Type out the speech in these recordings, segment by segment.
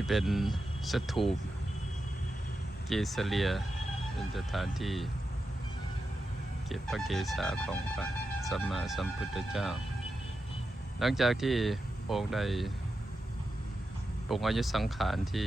นี่เป็นสถูปเกสเลีย เป็นสถานที่เก็บพระเกศาของพระสัมมาสัมพุทธเจ้า หลังจากที่องค์ได้ปรงอายุสังขารที่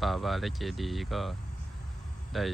ป่าวาและเจดีก็ได้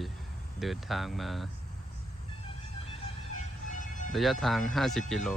เดินทางมา ระยะทาง 50 กิโล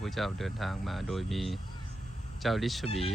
พระเจ้าเดินทางมาโดยมีเจ้าลิชวี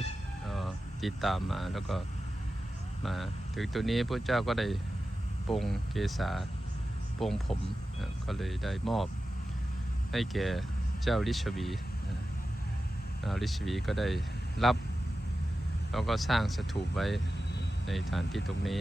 ติดตามมาแล้วก็ มาถึงตัวนี้พระเจ้าก็ได้ปรงเกษาปรงผมก็เลยได้มอบให้แก่เจ้าลิชวีลิชวีก็ได้รับแล้วก็สร้างสถูปไว้ในฐานที่ตรงนี้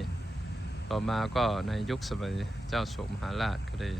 ต่อมาก็ในยุคสมัยเจ้าสมหาราชก็ได้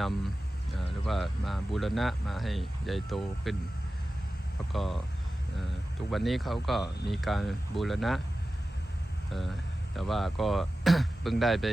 นำหรือว่ามาบูรณะมาให้ใหญ่โตขึ้น แล้วก็ทุกวันนี้เขาก็มีการบูรณะ แต่ว่าก็เพิ่งได้ไป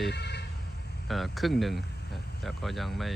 ครึ่งหนึ่งแต่ก็ยังไม่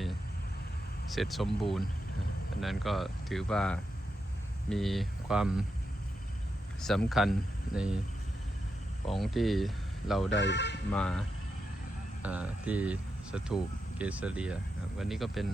เสร็จสมบูรณ์อันนั้นก็ถือว่ามีความสำคัญในของที่เราได้มาที่สถูปเกสเลีย วันนี้ก็เป็น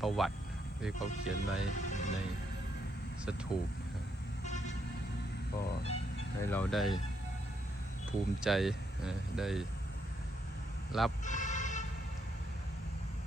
ประวัติที่เขาเขียนไว้ในสถูปก็ให้เราได้ ภูมิใจได้รับ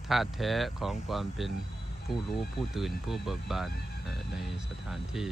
ธาตุแท้ของความเป็นผู้รู้ผู้ตื่นผู้เบิกบานในสถานที่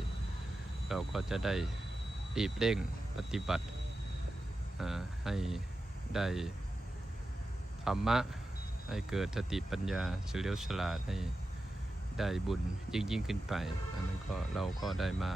เราก็จะได้รีบเร่งปฏิบัติให้ได้ธรรมะให้เกิดสติปัญญาเฉลียวฉลาดให้ได้บุญยิ่งยิ่งขึ้นไป อันนั้นก็เราก็ได้มา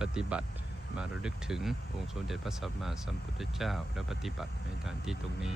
ปฏิบัติ มาระลึกถึงองค์สมเด็จพระสัมมาสัมพุทธเจ้า และปฏิบัติในฐานที่ตรงนี้